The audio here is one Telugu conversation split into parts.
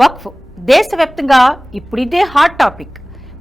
వక్ఫ్. దేశవ్యాప్తంగా ఇప్పుడిదే హాట్ టాపిక్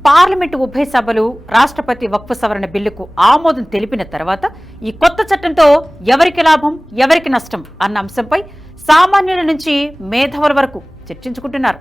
పార్లమెంటు ఉభయ సభలు రాష్ట్రపతి వక్ఫ్ సవరణ బిల్లుకు ఆమోదం తెలిపిన తర్వాత ఈ కొత్త చట్టంతో ఎవరికి లాభం ఎవరికి నష్టం అన్న అంశంపై సామాన్యుల నుంచి మేధావుల వరకు చర్చించుకుంటున్నారు.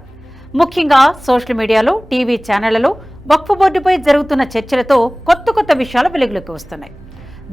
ముఖ్యంగా సోషల్ మీడియాలో టీవీ ఛానళ్ళలో వక్ఫ్ బోర్డుపై జరుగుతున్న చర్చలతో కొత్త కొత్త విషయాలు వెలుగులోకి వస్తున్నాయి.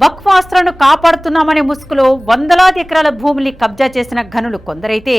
వక్ఫ్ ఆస్తులను కాపాడుతున్నామనే ముసుగులో వందలాది ఎకరాల భూమిని కబ్జా చేసిన ఘనులు కొందరైతే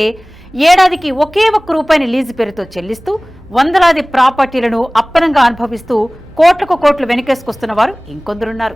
ఏడాదికి ఒకే ఒక్క రూపాయిని లీజు పేరుతో చెల్లిస్తూ వందలాది ప్రాపర్టీలను అప్పనంగా అనుభవిస్తూ కోట్లకు కోట్లు వెనకేసుకొస్తున్న వారు ఇంకొందరున్నారు.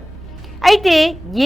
అయితే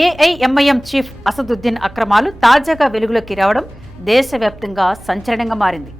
ఏఐఎంఐఎం చీఫ్ అసదుద్దీన్ అక్రమాలు తాజాగా వెలుగులోకి రావడం దేశవ్యాప్తంగా సంచలనంగా మారింది.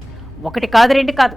ఒకటి కాదు రెండు కాదు.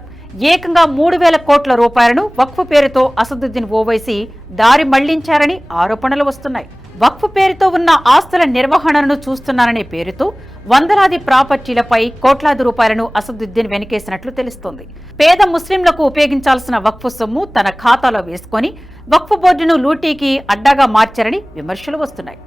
ఏకంగా మూడు వేల కోట్ల రూపాయలను వక్ఫ్ పేరుతో అసదుద్దీన్ ఓవైసీ దారి మళ్ళించారని ఆరోపణలు వస్తున్నాయి. వక్ఫ్ పేరుతో ఉన్న ఆస్తుల నిర్వహణను చూస్తున్నారనే పేరుతో వందలాది ప్రాపర్టీలపై కోట్లాది రూపాయలను అసదుద్దీన్ వెనకేసినట్లు తెలుస్తోంది. పేద ముస్లింలకు ఉపయోగించాల్సిన వక్ఫ్ సొమ్ము తన ఖాతాలో వేసుకొని వక్ఫ్ బోర్డును లూటీకి అడ్డాగా మార్చారని విమర్శలు వస్తున్నాయి.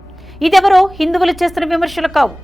ఇదెవరో హిందువులు చేస్తున్న విమర్శలు కావు.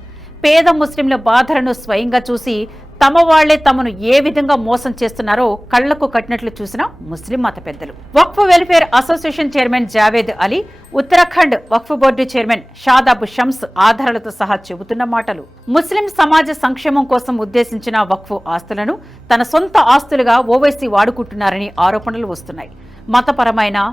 పేద ముస్లింల బాధలను స్వయంగా చూసి తమ వాళ్ళే తమను ఏ విధంగా మోసం చేస్తున్నారో కళ్ళకు కట్టినట్లు చూసిన ముస్లిం మత పెద్దలు. Waqf welfare association chairman Javed Ali Uttarakhand Waqf board chairman Shadab Shams ఆధారాలతో సహా చెబుతున్న మాటలు. ముస్లిం సమాజ సంక్షేమం కోసం ఉద్దేశించిన వక్ఫ్ ఆస్తులను తన సొంత ఆస్తులుగా ఓవైసీ వాడుకుంటున్నారని ఆరోపణలు వస్తున్నాయి. మతపరమైన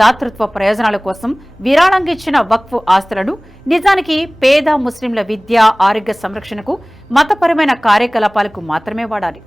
దాతృత్వ ప్రయోజనాల కోసం విరాళంగిచ్చిన వక్ఫ్ ఆస్తులను నిజానికి పేద ముస్లింల విద్య ఆరోగ్య సంరక్షణకు మతపరమైన కార్యకలాపాలకు మాత్రమే వాడాలి.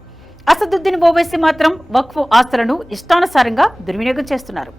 అసదుద్దీన్ ఓవైసీ మాత్రం వక్ఫ్ ఆస్తులను ఇష్టానుసారంగా దుర్వినియోగం చేస్తున్నారు.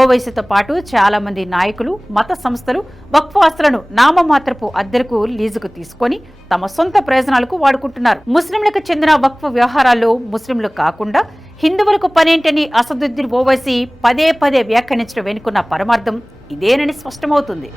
ఓవైసీతో పాటు చాలా మంది నాయకులు మత సంస్థలు వక్ఫ్ ఆస్తులను నామమాత్రపు అద్దెలకు లీజుకు తీసుకొని తమ సొంత ప్రయోజనాలకు వాడుకుంటున్నారు. ముస్లింలకు చెందిన వక్ఫ్ వ్యవహారాల్లో ముస్లింలు కాకుండా హిందువులకు పనేంటని అసదుద్దీన్ ఓవైసీ పదే పదే వ్యాఖ్యానించడం వెనుకున్న పరమార్థం ఇదేనని స్పష్టమవుతుంది.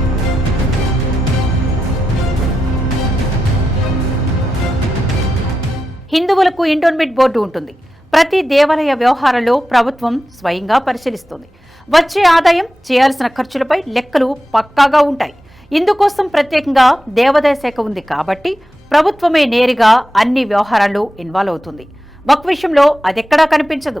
హిందువులకు ఇండోన్మెంట్ బోర్డు ఉంటుంది. ప్రతి దేవాలయ వ్యవహారంలో ప్రభుత్వం స్వయంగా పరిశీలిస్తుంది. వచ్చే ఆదాయం చేయాల్సిన ఖర్చులపై లెక్కలు పక్కాగా ఉంటాయి. ఇందుకోసం ప్రత్యేకంగా దేవాదాయ శాఖ ఉంది కాబట్టి ప్రభుత్వమే నేరుగా అన్ని వ్యవహారాల్లో ఇన్వాల్వ్ అవుతుంది. వక్ విషయంలో అదెక్కడా కనిపించదు.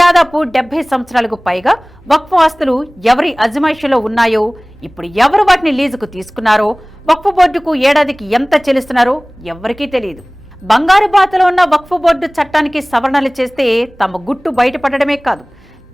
దాదాపు డెబ్బై సంవత్సరాలకు పైగా వక్ఫ్ ఆస్తులు ఎవరి అజమాయిషీలో ఉన్నాయో ఇప్పుడు ఎవరు వాటిని లీజుకు తీసుకున్నారో వక్ఫ్ బోర్డుకు ఏడాదికి ఎంత చెల్లిస్తున్నారో ఎవరికీ తెలియదు. బంగారు బాతలో ఉన్న వక్ఫ్ బోర్డు చట్టానికి సవరణలు చేస్తే తమ గుట్టు బయటపడడమే కాదు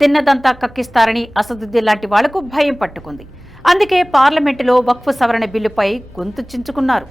తిన్నదంతా కక్కిస్తారని అసదుద్దీన్ లాంటి వాళ్ళకు భయం పట్టుకుంది. అందుకే పార్లమెంటులో వక్ఫ్ సవరణ బిల్లుపై గొంతు చించుకున్నారు.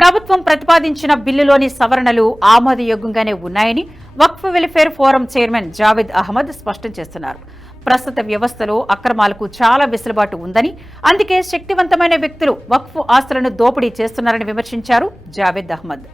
ప్రభుత్వం ప్రతిపాదించిన బిల్లులోని సవరణలు ఆమోదయోగ్యంగానే ఉన్నాయని Waqf welfare forum chairman Javed Ahmed స్పష్టం చేస్తున్నారు. ప్రస్తుత వ్యవస్థలో అక్రమాలకు చాలా వెసులుబాటు ఉందని అందుకే శక్తివంతమైన వ్యక్తులు వక్ఫ్ ఆస్తులను దోపిడీ చేస్తున్నారని విమర్శించారు జావేద్ అహ్మద్.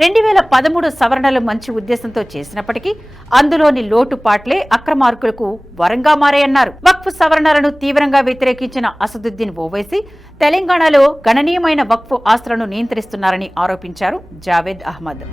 రెండు వేల పదమూడు సవరణలు మంచి ఉద్దేశంతో చేసినప్పటికీ అందులోని లోటుపాట్లే అక్రమార్కులకు వరంగా మారాయన్నారు. వక్ఫ్ సవరణలను తీవ్రంగా వ్యతిరేకించిన అసదుద్దీన్ ఓవైసీ తెలంగాణలో గణనీయమైన వక్ఫ్ ఆస్తులను నియంత్రిస్తున్నారని ఆరోపించారు జావేద్ అహ్మద్.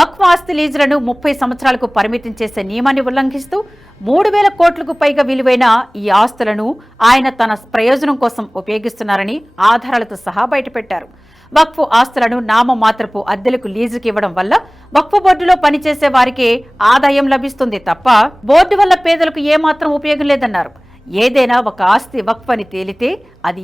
వక్ఫ్ ఆస్తి లీజులను ముప్పై సంవత్సరాలకు పరిమితం చేసే నియమాన్ని ఉల్లంఘిస్తూ మూడు వేల కోట్లకు పైగా విలువైన ఈ ఆస్తులను ఆయన తన ప్రయోజనం కోసం ఉపయోగిస్తున్నారని ఆధారాలతో సహా బయటపెట్టారు. వక్ఫ్ ఆస్తులను నామమాత్రపు అద్దెలకు లీజుకి ఇవ్వడం వల్ల వక్ఫ్ బోర్డులో పనిచేసే వారికే ఆదాయం లభిస్తుంది తప్ప బోర్డు వల్ల పేదలకు ఏమాత్రం ఉపయోగం లేదన్నారు. ఏదైనా ఒక ఆస్తి వక్ఫ్ అని తేలితే అది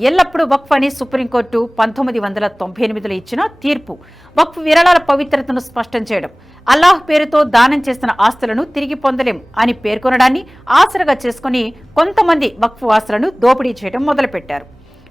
ఎల్లప్పుడూ వక్ఫ్ అని సుప్రీంకోర్టు పంతొమ్మిది వందల తొంభై ఎనిమిదిలో ఇచ్చిన తీర్పు. వక్ఫ్ విరాళాల పవిత్రతను స్పష్టం చేయడం. అల్లాహ్ పేరుతో దానం చేసిన ఆస్తులను తిరిగి పొందలేం అని పేర్కొనడాన్ని ఆసరగా చేసుకుని కొంతమంది వక్ఫ్ ఆస్తులను దోపిడీ చేయడం మొదలుపెట్టారు.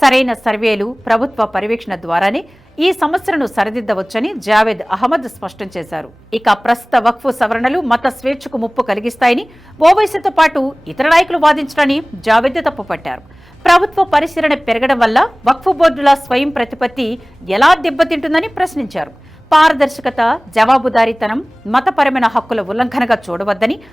సరైన సర్వేలు ప్రభుత్వ పర్యవేక్షణ ద్వారానే ఈ సమస్యలను సరిదిద్దవచ్చని జావేద్ అహ్మద్ స్పష్టం చేశారు. ఇక ప్రస్తుత వక్ఫ్ సవరణలు మత స్వేచ్ఛకు ముప్పు కలిగిస్తాయని ఓవైసీతో పాటు ఇతర నాయకులు వాదించడాన్ని జావేద్ తప్పుపట్టారు. ప్రభుత్వ పరిశీలన పెరగడం వల్ల వక్ఫ్ బోర్డుల స్వయం ప్రతిపత్తి ఎలా దెబ్బతింటుందని ప్రశ్నించారు. పారదర్శకత జవాబుదారీతనం మతపరమైన హక్కుల ఉల్లంఘనగా చూడవద్దని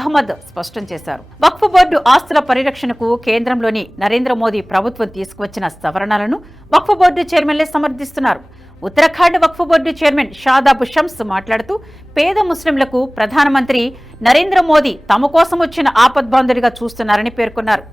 అహ్మద్ స్పష్టం చేశారు. వక్ఫ్ బోర్డు ఆస్తుల పరిరక్షణకు కేంద్రంలోని నరేంద్ర మోదీ ప్రభుత్వం తీసుకువచ్చిన సవరణలను వక్ఫ్ బోర్డు చైర్మన్లే సమర్థిస్తున్నారు. ఉత్తరాఖండ్ వక్ఫ్ బోర్డు చైర్మన్ షాదాబ్ షమ్స్ మాట్లాడుతూ పేద ముస్లింలకు ప్రధానమంత్రి నరేంద్ర మోదీ తమ కోసం వచ్చిన ఆపద్బాంధుడిగా చూస్తున్నారని పేర్కొన్నారు.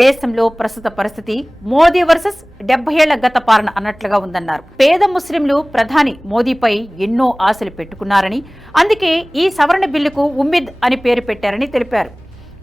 దేశంలో ప్రస్తుత పరిస్థితి మోదీ వర్సెస్ డెబ్బై ఏళ్ళ గత పాలన అన్నట్లుగా ఉందన్నారు. పేద ముస్లింలు ప్రధాని మోదీపై ఎన్నో ఆశలు పెట్టుకున్నారని అందుకే ఈ సవరణ బిల్లుకు ఉమ్మిద్ అని పేరు పెట్టారని తెలిపారు.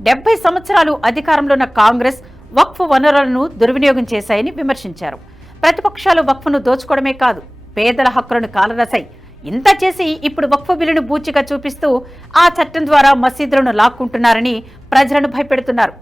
డెబ్బై సంవత్సరాలు అధికారంలో ఉన్న కాంగ్రెస్ వక్ఫ్ వనరులను దుర్వినియోగం చేశాయని విమర్శించారు. ప్రతిపక్షాలు వక్ఫ్ను దోచుకోవడమే కాదు పేదల హక్కులను కాలరసాయి ఇంత చేసి ఇప్పుడు వక్ఫ్ బిల్లును బూచిగా చూపిస్తూ ఆ చట్టం ద్వారా మసీదులను లాక్కుంటున్నారని ప్రజలను భయపెడుతున్నారు.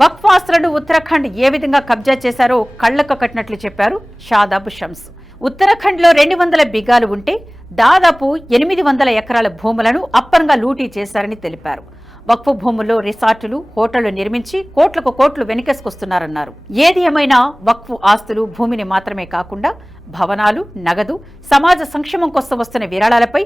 వక్ఫ్ ఆస్తులను ఉత్తరాఖండ్ ఏ విధంగా కబ్జా చేశారో కళ్ళకు కట్టినట్లు చెప్పారు షాదాబ్ షమ్స్. ఉత్తరాఖండ్లో రెండు వందల బిగాలు ఉంటే దాదాపు ఎనిమిది వందల ఎకరాల భూములను అప్పంగా లూటీ చేశారని తెలిపారు. వక్ఫ్ భూముల్లో రిసార్టులు హోటళ్ళు నిర్మించి కోట్లకు కోట్లు వెనకేసుకొస్తున్నారన్నారు. ఏది ఏమైనా వక్ఫ్ ఆస్తులు భూమిని మాత్రమే కాకుండా భవనాలు నగదు సమాజ సంక్షేమం కోసం వస్తున్న విరాళాలపై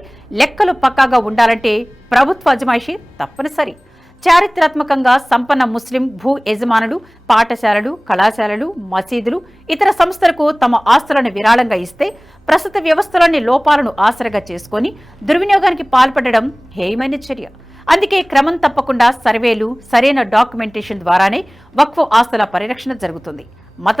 లెక్కలు పక్కాగా ఉండాలంటే ప్రభుత్వ అజమాయిషి తప్పనిసరి. చారిత్రాత్మకంగా సంపన్న ముస్లిం భూ యజమానులు పాఠశాలలు కళాశాలలు మసీదులు ఇతర సంస్థలకు తమ ఆస్తులను విరాళంగా ఇస్తే ప్రస్తుత వ్యవస్థలోని లోపాలను ఆసరగా చేసుకొని దుర్వినియోగానికి పాల్పడడం హేయమైన చర్య. అందుకే క్రమం తప్పకుండా సర్వేలు సరైన డాక్యుమెంటేషన్ ద్వారానే వక్ఫ్ ఆస్తుల పరిరక్షణ జరుగుతుంది. మత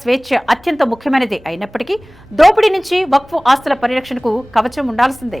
స్వేచ్ఛ అత్యంత ముఖ్యమైనది అయినప్పటికీ దోపిడీ నుంచి వక్ఫ్ ఆస్తుల పరిరక్షణకు కవచం ఉండాల్సిందే.